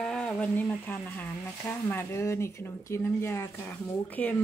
ค่ะวันนี้มาทานอาหารนะคะ มาเด้อนี่ขนมจีนน้ำยาค่ะ หมูเค็ม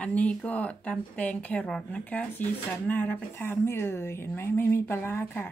อันนี้ก็ตำแตงแครอทนะคะ สีสันน่ารับประทานไม่เอ่ยเห็นไหมไม่มีปลาค่ะ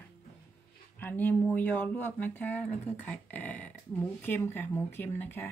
อันนี้หมูยอลวกนะคะ แล้วก็ไข่เอ่อหมูเค็มค่ะ หมูเค็มนะคะ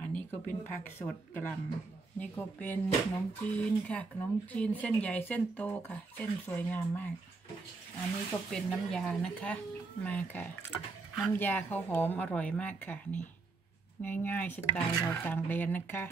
อันนี้ก็เป็นผักสดกระหลำนี่ก็เป็นขนมจีนค่ะ ขนมจีนเส้นใหญ่เส้นโตค่ะ เส้นสวยงามมาก อันนี้ก็เป็นน้ำยานะคะมาค่ะ น้ำยาเขาหอมอร่อยมากค่ะนี่ ง่ายๆสไตล์เราต่างเรียนนะคะ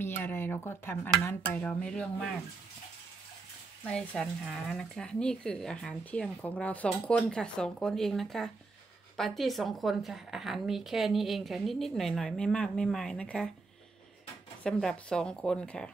มีอะไรเราก็ทำอันนั้นไปเราไม่เรื่องมาก ไม่สรรหานะคะ นี่คืออาหารเที่ยงของเราสองคนค่ะสองคนเองนะคะปาร์ตี้สองคนค่ะ อาหารมีแค่นี้เองค่ะ นิดๆหน่อยๆ ไม่มากไม่มายนะคะสำหรับสองคนค่ะ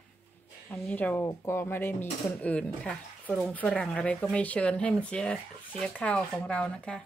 อันนี้เราก็ไม่ได้มีคนอื่นค่ะฝรงฝรั่งอะไรก็ไม่เชิญให้มันเสียเสียข้าวของเรานะคะ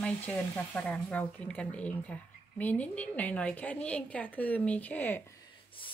ไม่เชิญค่ะฝรั่งเรากินกันเองค่ะ มีนิดๆหน่อยๆ แค่นี้เองค่ะ คือมีแค่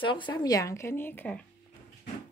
สองสามอย่างแค่นี้ค่ะ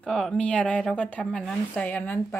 ก็มีอะไรเราก็ทำอันนั้นใส่อันนั้นไป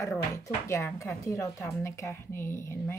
อร่อยทุกอย่างค่ะที่เราทำนะคะ นี่เห็นไหม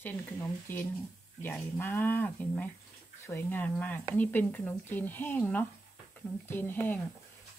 เส้นขนมจีนใหญ่มากเห็นไหมสวยงามมาก อันนี้เป็นขนมจีนแห้งเนาะขนมจีนแห้ง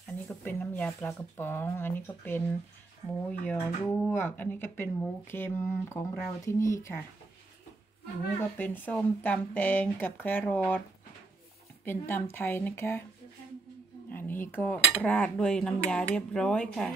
อันนี้ก็เป็นน้ำยาปลากระป๋อง อันนี้ก็เป็น หมูยอลวก อันนี้ก็เป็นหมูเค็มของเราที่นี่ค่ะอันนี้ก็เป็นส้มตำแตงกับแครอทเป็นตำไทยนะคะ อันนี้ก็ราดด้วยน้ำยาเรียบร้อยค่ะ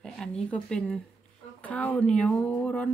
และอันนี้ก็เป็นข้าวเหนียว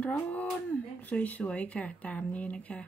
ร้อนๆสวยๆค่ะ ตามนี้นะคะ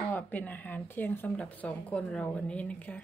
ก็เป็นอาหารเที่ยงสำหรับสองคนเราวันนี้นะคะ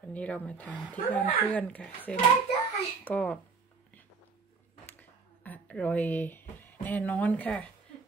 วันนี้เรามาทานที่บ้านเพื่อนค่ะซึ่งก็ ร่อยแน่นอนค่ะ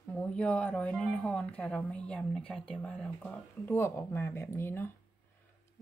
หมูยออร่อยแน่นอนค่ะ เราไม่ยำนะคะ แต่ว่าเราก็ลวกออกมาแบบนี้เนาะ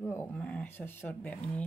ลวกออกมาสดๆแบบนี้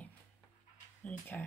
นี่ค่ะ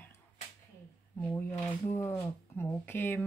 หมูยอลวก หมูเค็ม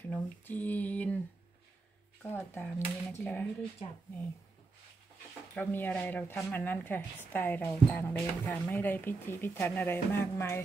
ขนมจีน ก็ตามนี้นะจีนคะไม่ได้จับนี่เรามีอะไรเราทำอันนั้นค่ะ สไตล์เราต่างเดนค่ะ ไม่ได้พิธีพิถันอะไรมากมาย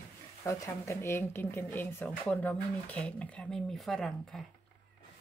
เราทำกันเองกินกันเองสองคนเราไม่มีแขกนะคะ ไม่มีฝรั่งค่ะ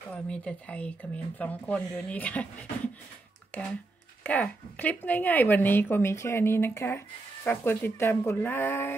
ก็มีแต่ไทยเขมรสองคนอยู่นี่ค่ะค่ะค่ะ คลิปง่ายๆ วันนี้ก็มีแค่นี้นะคะฝากกดติดตามกดไล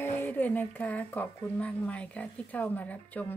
ค์ด้วยนะคะ ขอบคุณมากมายค่ะ ที่เข้ามารับชม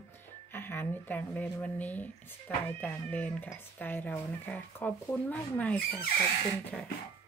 อาหารในต่างแดนวันนี้ สไตล์ต่างแดนค่ะ สไตล์เรานะคะ ขอบคุณมากมายค่ะ ขอบคุณค่ะ